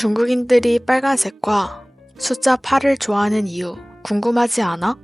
중국인들이 빨간색과 숫자 8을 좋아하는 이유 궁금하지 않아?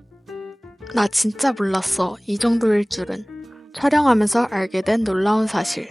나 진짜 몰랐어. 이 정도일 줄은. 촬영하면서 알게 된 놀라운 사실.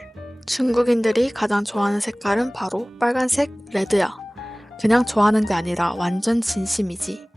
중국인들이 가장 좋아하는 색깔은 바로 빨간색, 레드야. 그냥 좋아하는 게 아니라 완전 진심이지.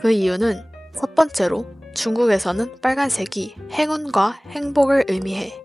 그 이유는 첫 번째로 중국에서는 빨간색이 행운과 행복을 의미해.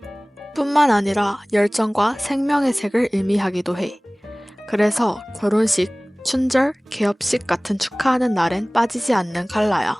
뿐만 아니라 열정과 생명의 색을 의미하기도 해. 그래서 결혼식, 춘절, 개업식 같은 축하하는 날엔 빠지지 않는 컬러야.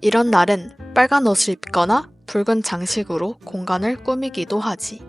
이런 날엔 빨간 옷을 입거나 붉은 장식으로 공간을 꾸미기도 하지.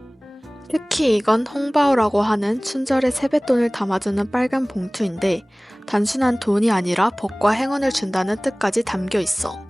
특히 이건 홍바오라고 하는 춘절에 세뱃돈을 담아주는 빨간 봉투인데 단순한 돈이 아니라 복과 행운을 준다는 뜻까지 담겨 있어.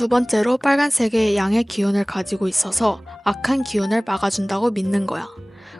두 번째로 빨간색의 양의 기운을 가지고 있어서 악한 기운을 막아준다고 믿는 거야.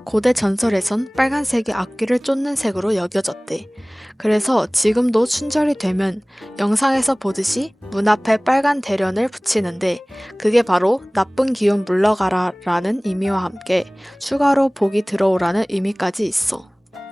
고대 전설에선 빨간색이 악귀를 쫓는 색으로 여겨졌대. 그래서 지금도 춘절이 되면 영상에서 보듯이 문 앞에 빨간 대련을 붙이는데 그게 바로 나쁜 기운 물러가라 라는 의미와 함께 추가로 복이 들어오라는 의미까지 있어.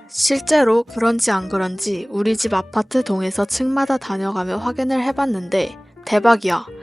실제로 그런지 안 그런지 우리 집 아파트 동에서 층마다 다녀가며 확인을 해봤는데 대박이야.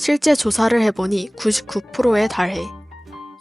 실제 조사를 해보니 99%에 달해.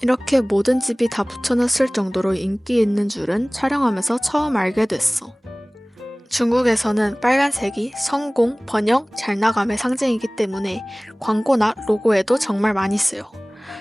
이렇게 모든 집이 다 붙여놨을 정도로 인기 있는 줄은 촬영하면서 처음 알게 됐어. 중국에서는 빨간색이 성공, 번영, 잘 나감의 상징이기 때문에 광고나 로고에도 정말 많이 쓰여.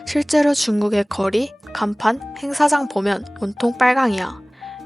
실제로 중국의 거리, 간판, 행사장 보면 온통 빨강이야.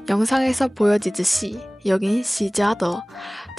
영상에서 보여지듯이 여긴 시자더,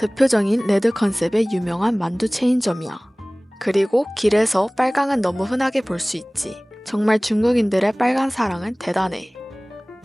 대표적인 레드 컨셉의 유명한 만두 체인점이야. 그리고 길에서 빨강은 너무 흔하게 볼 수 있지. 정말 중국인들의 빨간 사랑은 대단해.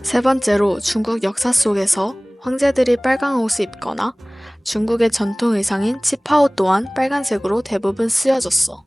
세 번째로 중국 역사 속에서 황제들이 빨간 옷을 입거나 중국의 전통 의상인 치파오 또한 빨간색으로 대부분 쓰여졌어.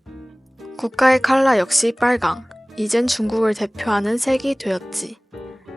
국가의 칼라 역시 빨강. 이젠 중국을 대표하는 색이 되었지.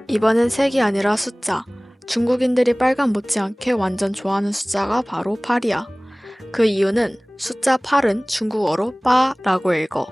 이번엔 색이 아니라 숫자. 중국인들이 빨간 못지않게 완전 좋아하는 숫자가 바로 8이야. 그 이유는 숫자 8은 중국어로 빠라고 읽어.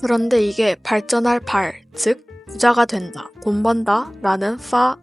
그런데 이게 발전할 발, 즉 부자가 된다, 돈 번다 라는 파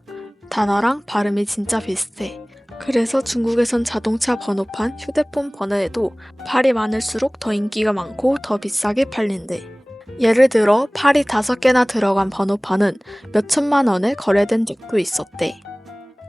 단어랑 발음이 진짜 비슷해. 그래서 중국에선 자동차 번호판, 휴대폰 번호에도 팔이 많을수록 더 인기가 많고 더 비싸게 팔린대. 예를 들어 팔이 다섯 개나 들어간 번호판은 몇 천만 원에 거래된 적도 있었대.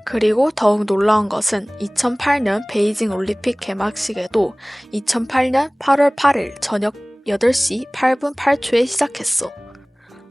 그리고 더욱 놀라운 것은 2008년 베이징 올림픽 개막식에도 2008년 8월 8일 저녁 8시 8분 8초에 시작했어.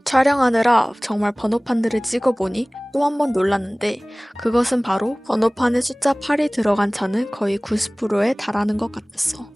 촬영하느라 정말 번호판들을 찍어보니 또 한 번 놀랐는데 그것은 바로 번호판에 숫자 8이 들어간 차는 거의 90%에 달하는 것 같았어.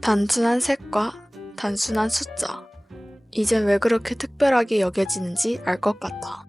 단순한 색과 단순한 숫자. 이젠 왜 그렇게 특별하게 여겨지는지 알 것 같아.